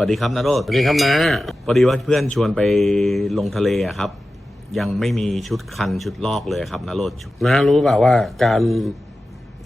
วัสดีครับนโรสดวัสดีครับนะพอดีว่าเพื่อนชวนไปลงทะเลอะครับ ยังไม่มีชุดคันชุดลอกเลยครับนโรดนะรู้เปล่าว่าการ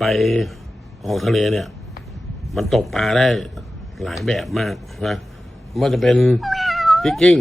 ไปออกทะเลเนี่ย มันตกปลาได้หลายแบบมากนะไมันจะเป็นพิกกิ้ง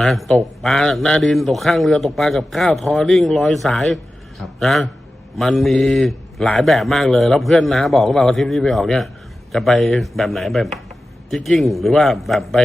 นะตกปลาหน้าดินตกข้างเรือตกปลากับข้าวทอริ่งลอยสายครับนะมันมีหลายแบบมากเลย แล้วเพื่อนนะบอกว่าทริปที่ไปออกเนี่ย จะไปแบบไหนแบบพิ กกิ้งหรือว่าแบบไป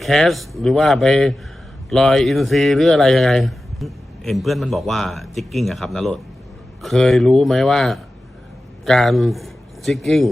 แคส หรือว่าไปลอยอินซีหรืออะไรยังไง เห็นเพื่อนมันบอกว่าจิกกิ้งอะครับนโรดเคยรู้ไหมว่าการจิกกิ้ง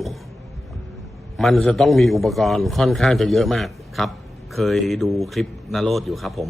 มันจะต้องมีอุปกรณ์ค่อนข้างจะเยอะมาก ครับ เคยดูคลิปนโรดอยู่ครับผม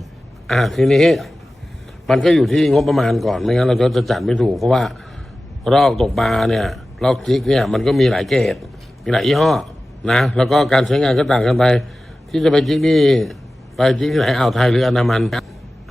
อะทีนี้มันก็อยู่ที่งบประมาณก่อนไม่งั้นเราก็จะจัดไม่ถูก เพราะว่ารอกตกปลาเนี่ย รอกจิกเนี่ย มันก็มีหลายเกรดมีหลายยี่ห้อ นะ แล้วก็การใช้งานก็ต่างกันไป ที่จะไปจิกนี่ไปจิกที่ไหนอ่าวไทยหรืออันดามัน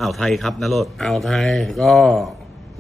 อ่าวไทยครับนโรดอ่าวไทยก็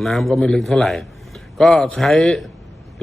น้ำก็ไม่ลึกเท่าไหร่ ก็ใช้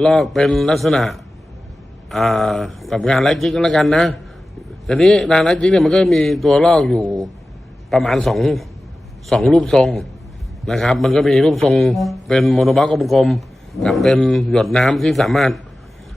ลอกเป็นลักษณะอ่ากับงานไลฟ์จิกก็แล้วกันนะแต่นี้งานไลฟ์จิกเนี่ยมันก็มีตัวลอกอยู่ประมาณสองสองรูปทรงนะครับ มันก็มีรูปทรงเป็นโมโนบล็อกกลมๆกับเป็นหยดน้ำที่สามารถ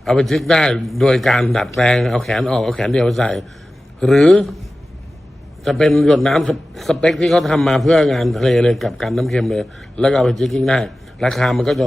เอาไปจิกได้โดยการดัดแปลงเอาแขนออกเอาแขนเดียวไปใส่ หรือจะเป็นหยดน้ำสเปสเปคที่เขาทำมาเพื่องานทะเลเลยกับการน้ำเค็มเลย แล้วก็เอาไปจิกกิ้งได้ ราคามันก็จะ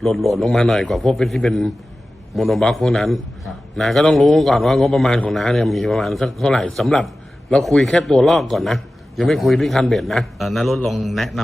โหลดโหลดลงมาหน่อยกว่าพวกเป็นที่เป็นโมโนบล็อกพวกนั้นนะก็ต้องรู้ก่อนว่างบประมาณของน้าเนี่ยมีประมาณสักเท่าไหร่สำหรับ เราคุยแค่ตัวลอกก่อนนะยังไม่คุยที่คันเบ็ดนะเอ่อนโรดลองแนะน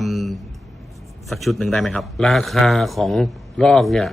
ำสักชุดหนึ่งได้ไหมครับ ราคาของลอกเนี่ย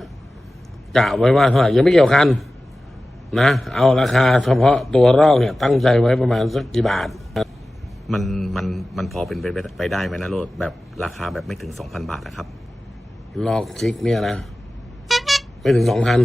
กะไว้ว่าเท่าไหร่ยังไม่เกี่ยวกันนะเอาราคาเฉพาะตัวลอกเนี่ยตั้งใจไว้ประมาณสักกี่บาท มันมันมันพอเป็นไปไปได้ไหมนโรดแบบราคาแบบไม่ถึง2,000บาทนะครับ ลอกจิกเนี่ยนะ ไม่ถึงสองพัน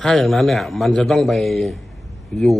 ถ้าอย่างนั้นเนี่ย มันจะต้องไปอยู่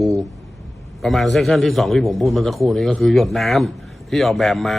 ประมาณเซสชันที่สองที่ผมพูดเมื่อสักครู่นี้ก็คือหยดน้ำที่ออกแบบมา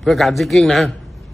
เพื่อการจิกกิ้งนะ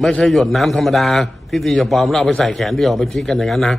ไม่ใช่หยดน้ำธรรมดาที่ตีจะปลอมแล้วเอาไปใส่แขนเดียวเอาไปจิกกันอย่างนั้นนะ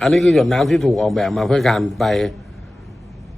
อันนี้คือหยดน้ำที่ถูกออกแบบมาเพื่อการไป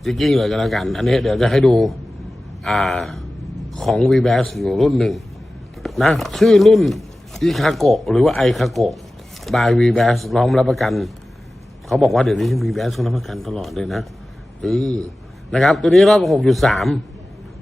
จิกกิ้งเลยกันแล้วกัน อันนี้เดี๋ยวจะให้ดูอ่าของ v b a s อยู่รุ่นหนึ่งนะ ชื่อรุ่นอีคาโกหรือว่าไอคาโกบายวีแบสร้องรับประกัน เขาบอกว่าเดี๋ยวนี้วีแบสเขารับประกันตลอดเลยนะเออนะครับ ตัวนี้รอบ6.3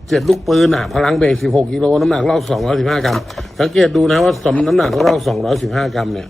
เจ็ดลูกปืนอะ พลังเบรก16กิโลน้ำหนักรอบ215กรัม สังเกตดูนะว่าสมน้ำหนักรอบ215กรัมเนี่ย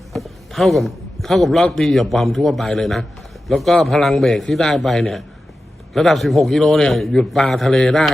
เท่ากับเท่ากับรอบตีอย่าปลอมทั่วไปเลยนะ แล้วก็พลังเบรกที่ได้ไปเนี่ย ระดับ16กิโลเนี่ยหยุดปลาทะเลได้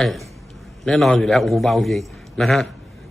แน่นอนอยู่แล้วโอ้โหเบาจริงนะฮะ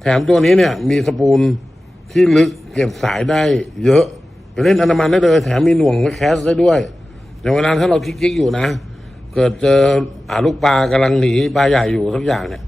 แถมตัวนี้เนี่ยมีสปูลที่ลึกเก็บสายได้เยอะไปเล่นอนามันได้เลย แถมมีหน่วงไว้แคสได้ด้วยอย่างเวลาถ้าเราคิกๆอยู่นะ เกิดเจออาลูกปลากำลังหนีปลาใหญ่อยู่สักอย่างเนี่ย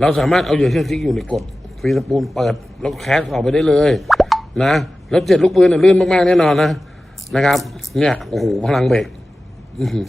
เราสามารถเอาเหยื่อที่คิกอยู่ในกดฟีสปูลเปิดแล้วแคสออกไปได้เลยนะแล้วเจ็ดลูกปืนเนี่ยลื่นมากๆแน่นอนนะนะครับ เนี่ยโอ้โหพลังเบรก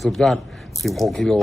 สุดยอด 16 กิโล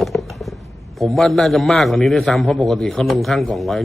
ผมว่าน่าจะมากกว่านี้ด้วยซ้ำเพราะปกติเขาลงข้างกล่องไว้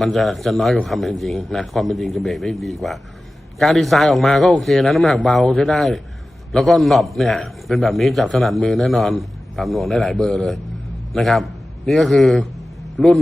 มันจะจะน้อยกว่าความเป็นจริงนะความเป็นจริงจะเบรกได้ดีกว่า การดีไซน์ออกมาก็โอเคนะน้ำหนักเบาใช้ได้ แล้วก็หนอบเนี่ย เป็นแบบนี้จับถนัดมือแน่นอน ปรับหน่วงได้หลายเบอร์เลยนะครับ นี่ก็คือรุ่น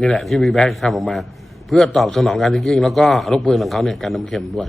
นี่แหละที่วีแบ็กทำออกมา เพื่อตอบสนองการทิกกิ้งแล้วก็ลูกปืนของเขาเนี่ยกันน้ำเค็มด้วย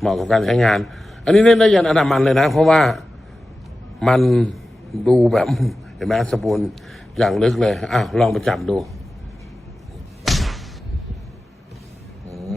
เหมาะกับการใช้งาน อันนี้เล่นได้ยันอนามันเลยนะ เพราะว่ามันดูแบบเห็นไหมสปูนอย่างลึกเลยอ้าวลองไปจับดู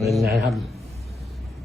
เป็นไงครับ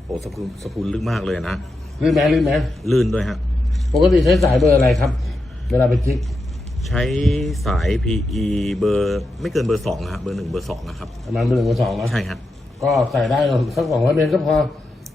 โอ้สปูลสปูลลึกมากเลยนะลื่นไหมลื่นไหมลื่นด้วยฮะปกติใช้สายเบอร์อะไรครับ เวลาไปจิกใช้สาย PE เบอร์ไม่เกินเบอร์สองนะครับเบอร์หนึ่งเบอร์สองนะครับ ประมาณเบอร์หนึ่งเบอร์สองแล้วใช่ครับก็ใส่ได้สักสองร้อยเมตรก็พอ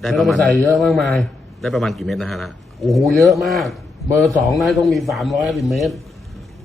ได้ไม่ปต้อระงมาไปณใส่เยอะมากมาย ได้ประมาณกี่เมตรนะฮะนะโอ้โหเยอะมาก เบอร์สองนายต้องมีสามร้อยสิบเมตร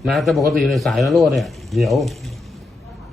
นะแต่ปกติในสายนโรดเนี่ยเดี๋ยว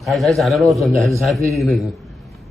ใครใช้สายนโรดส่วนใหญ่จะใช้พี่หนึ่ง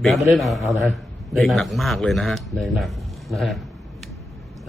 นะไปเล่นเอาเอานะเบรกหนักมากเลยนะฮะเบรกหนักนะฮะ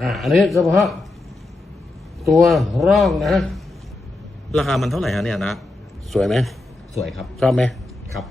อ่าอันนี้เฉพาะ ตัวร่องนะ ราคามันเท่าไหร่ฮะเนี่ยนะสวยไหมสวยครับชอบไหมครับ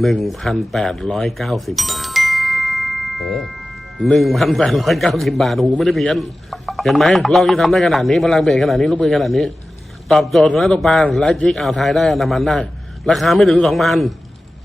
หนึ่งพันแปดร้อยเก้าสิบบาทโอ้หนึ่งพันแปดร้อยเก้าสิบาทโอ้โหไม่ได้เพี้ยน เห็นไหมลอกที่ทำได้ขนาดนี้ พลังเบรกขนาดนี้ลูกปืนขนาดนี้ ตอบโจทย์ของนักตกปลาไลฟ์จิกอ่าวไทยได้อันดามันได้ ราคาไม่ถึงสองพัน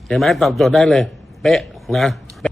เห็นไหมตอบโจทย์ได้เลย เป๊ะนะ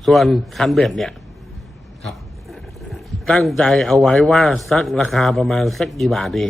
ส่วนคันเบ็ดเนี่ยครับ ตั้งใจเอาไว้ว่าสักราคาประมาณสักกี่บาทดี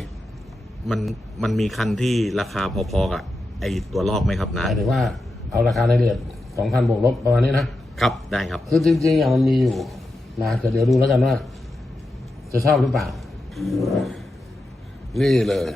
มันมันมีคันที่ราคาพอๆกับไอตัวลอกไหมครับหนะมายถึงว่าเอาราคาในเดือนสองพันบวกลบประมาณนี้นะ ครับได้ครับ คือจริงๆอะมันมีอยู่นะแต่เดี๋ยวดูแล้วกันว่า จะชอบหรือเปล่า นี่เลย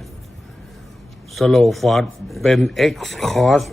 Slow Ford เป็น X Cross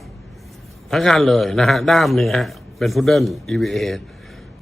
ทั้งคันเลยนะฮะ ด้ามนี่ฮะ เป็นพุดเดิล EVA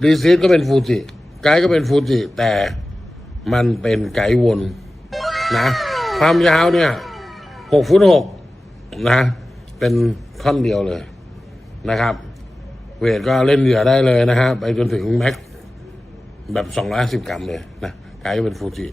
ดีซีก็เป็นฟูจิ ไกด์ก็เป็นฟูจิแต่มันเป็นไกด์วนนะ ความยาวเนี่ยหกฟุตหกนะ เป็นท่อนเดียวเลยนะครับ เวทก็เล่นเหยื่อได้เลยนะฮะไปจนถึงแม็กแบบสองร้อยสิบกรัมเลยนะไกด์เป็นฟูจิ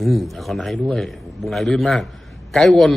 อืมอคอนไนด้วยบุงไนลื่นมาก ไกด์วน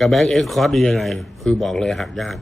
กับแบงค์เอ็กคอร์ดียังไง คือบอกเลยหักยาก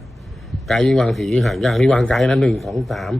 ไกด์ยิ่งวางถี่ยิ่งหักยากนี่วางไกด์นะหนึ่งสองสาม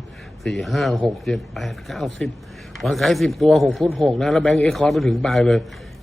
สี่ห้าหกเจ็ดแปดเก้าสิบวางไกด์สิบตัวหกฟุตหกนะ แล้วแบงค์เอ็กซ์คอร์ไปถึงปลายเลย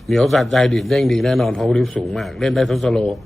เหนียวสัดใจดีดเด้งดีแน่นอนเพราะวลิฟสูงมาก เล่นได้ทั้งสโลว์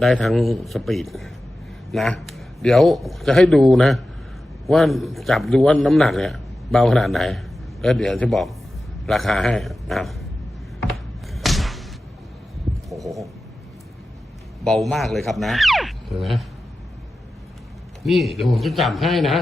ได้ทั้งสปีดนะ เดี๋ยวจะให้ดูนะ ว่าจับดูว่าน้ำหนักเนี่ย เบาขนาดไหน แล้วเดี๋ยวจะบอกราคาให้อะโอ้โห เบามากเลยครับนะเห็นไหมนี่เดี๋ยวผมจะจับให้นะ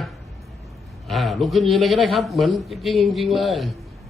อ่าลุกขึ้นยืนเลยก็ได้ครับ เหมือนจริงจริงๆเลย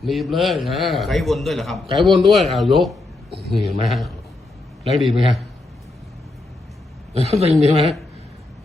หนีบเลยอ่าไกด์วนด้วยเหรอครับไกด์วนด้วยอ่ายกนี่เห็นไหมฮะแรงดีไหมฮะแรงดีไหม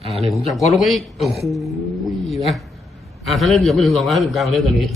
อ่าเนี่ยผมจับกดลงไปอีกโอ้โหนะอ่าถ้าเล่นเดี๋ยวไม่ถึงสองร้อยห้าสิบกรัมเล่นตัวนี้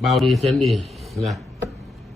เบาดีเซนดีนะ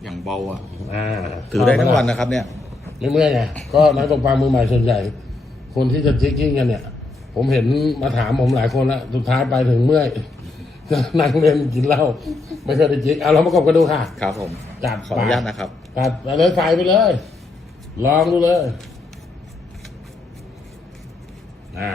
อย่างเบาอะอ่าถือได้ทั้งวันนะครับเนี่ยไม่เมื่อยไงก็นักตกปลามือใหม่ส่วนใหญ่ คนที่จะจิกกิ้งกันเนี่ย ผมเห็นมาถามผมหลายคนแล้วสุดท้ายไปถึงเมื่อยนั่งเล่นกินเหล้าไม่เคยได้จิกเอาเราประกอบกันดูค่ะ ครับผมจัดขออนุญาตนะครับตัดไปเลยใส่ไปเลย ลองดูเลยอ่า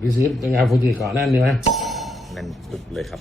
ดิซิฟเป็นไงฟูจิเกาะแน่นดีไหมนั่นปุบเลยครับ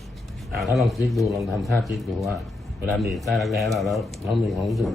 อ่าถ้าลองจิกดูลองทำท่าจิกดูว่า เวลาหนีใต้รักแร้เราแล้วเรามีความรู้สึก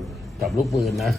กับลูกปืนนะ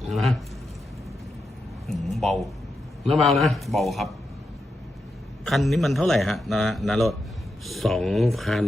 เห็นไหมหืมเบา น้ำเบานะ เบาครับ คันนี้มันเท่าไหร่ฮะนะนะรถสองพัน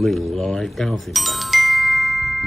หนึ่งร้อยเก้าสิบบาท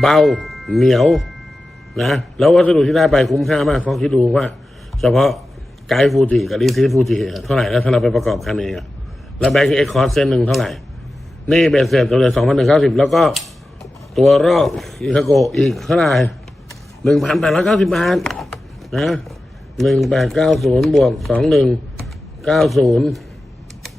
เบาเหนียวนะ แล้ววัสดุที่ได้ไปคุ้มค่ามากเพราะคิดดูว่า เฉพาะไกด์ฟูจิกับรีซีฟูจิเท่าไหร่แล้วถ้าเราไปประกอบคันเองอะแล้วแบงค์เอ็กคอร์เส้นหนึ่งเท่าไหร่ นี่เบสเสร็จตัวเดียวสองพันหนึ่งเก้าสิบแล้วก็ตัวรอกอิคาโกะอีกเท่าไหร่หนึ่งพันแปดร้อยเก้าสิบบาทนะ หนึ่งแปดเก้าศูนย์บวกสองหนึ่งเก้าศูนย์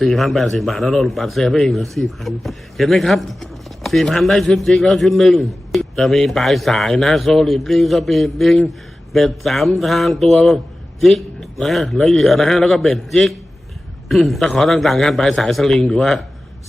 สี่พันแปดสิบาท แล้วโดนปัดเซฟไปอีกเหลือสี่พันเห็นไหมครับสี่พันได้ชุดจิกแล้วชุดหนึ่ง จะมีปลายสายนะโซลิดลิงสปีดลิงเบ็ดสามทางตัวจิกนะ แล้วเหยื่อนะฮะ แล้วก็เบ็ดจิกตะขอต่างๆงานปลายสายสลิงหรือว่า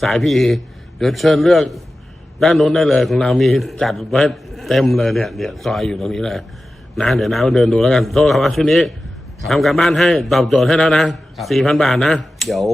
สายพีเดี๋ยวเชิญเลือกด้านโน้นได้เลยของเรามีจัดไว้เต็มเลยเนี่ยเนี่ยซอยอยู่ตรงนี้เลย นะเดี๋ยวนะเดินดูแล้วกันโทษครับว่าชุดนี้ทำการบ้านให้ตอบโจทย์ให้แล้วนะครับ สี่พันบาทนะเดี๋ยว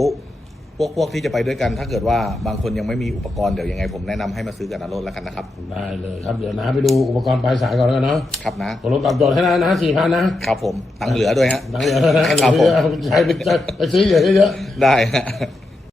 พวกพวกที่จะไปด้วยกัน ถ้าเกิดว่าบางคนยังไม่มีอุปกรณ์เดี๋ยวยังไงผมแนะนำให้มาซื้อกับนารถแล้วกันนะครับ ได้เลยครับเดี๋ยวนะไปดูอุปกรณ์ปลายสายก่อนแล้วกันเนาะครับนะ ตกลงตอบโจทย์ให้นะนะสี่พันนะครับผมตังค์เหลือด้วยฮะดังเยอะนะครับผม ใช้ไปไปซื้อเยอะเยอะได้ฮะๆ